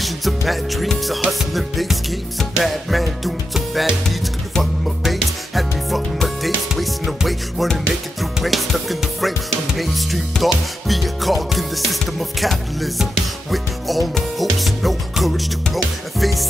visions of mad dreams, a hustling big schemes, a bad man doing some bad deeds, confronting my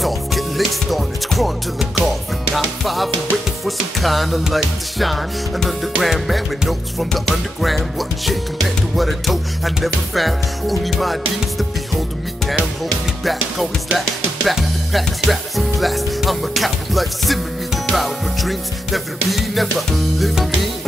off, get laced on, it's crawling to the coffin, nine five, I'm waiting for some kind of light to shine, an underground man with notes from the underground, wasn't shit compared to what I told, I never found, only my demons to be holding me down, holding me back, always lack the back, the pack straps and blast. I'm a coward, life simmering me, devour my dreams, never be, never living me.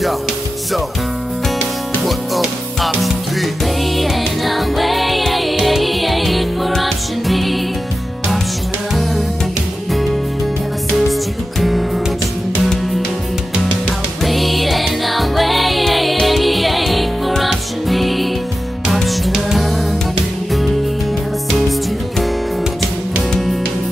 Yo, so what up option B?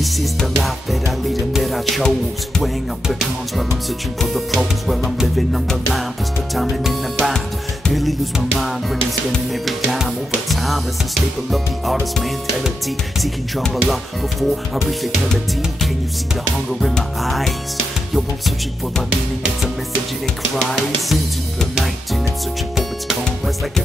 This is the life that I lead and that I chose. Weighing up the cons while I'm searching for the pros. While I'm living on the line, plus the timing in the bind. Nearly lose my mind when I'm spending every dime over time. It's the staple of the artist mentality. Seeking trouble up before I reach fatality. Can you see the hunger in my eyes? Yo, I'm searching for the meaning. It's a message and it cries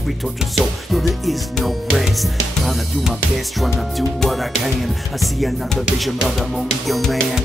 every tortured soul, yo, there is no rest. Trying to do my best, trying to do what I can. I see another vision, but I'm only a man.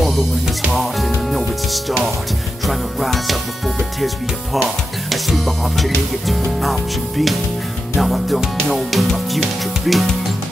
Following his heart, and I know it's a start. Trying to rise up before it tears me apart. I sweep my option A into an option B. Now I don't know where my future be.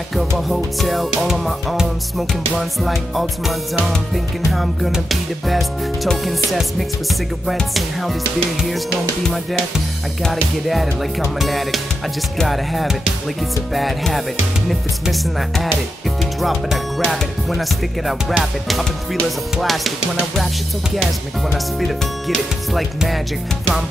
Back of a hotel all on my own, smoking blunts like Ultima Dome, thinking how I'm gonna be the best. Token sets mixed with cigarettes, and how this beer here's gonna be my death. I gotta get at it like I'm an addict. I just gotta have it like it's a bad habit. And if it's missing, I add it. If they drop it, I grab it. When I stick it, I wrap it up in three layers of plastic. When I rap, shit's orgasmic. When I spit it, forget it. It's like magic. Flying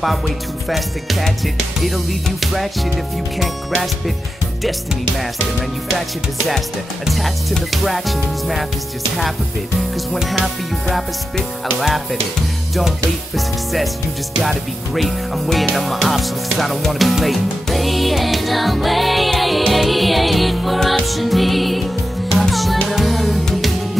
by way too fast to catch it. It'll leave you fractured if you can't grasp it. Destiny master, manufacture disaster. Attached to the fraction whose math is just half of it. Cause when half of you rappers spit, I laugh at it. Don't wait for success, you just gotta be great. I'm weighing on my options cause I don't wanna be late. Waiting, I wait for option